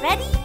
Ready?